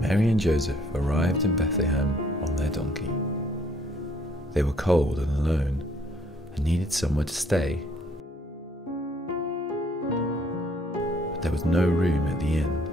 Mary and Joseph arrived in Bethlehem on their donkey. They were cold and alone and needed somewhere to stay. But there was no room at the inn.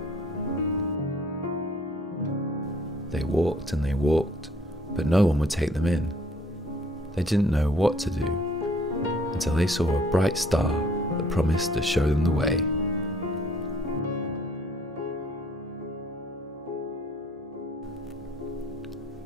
They walked and they walked, but no one would take them in. They didn't know what to do until they saw a bright star that promised to show them the way.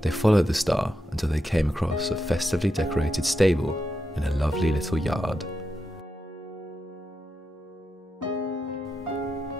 They followed the star until they came across a festively decorated stable in a lovely little yard.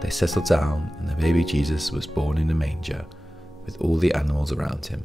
They settled down, and the baby Jesus was born in a manger with all the animals around him.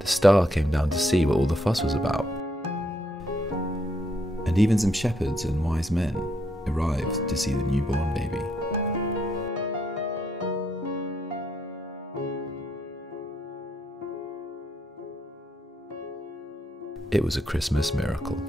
The star came down to see what all the fuss was about. And even some shepherds and wise men arrived to see the newborn baby. It was a Christmas miracle.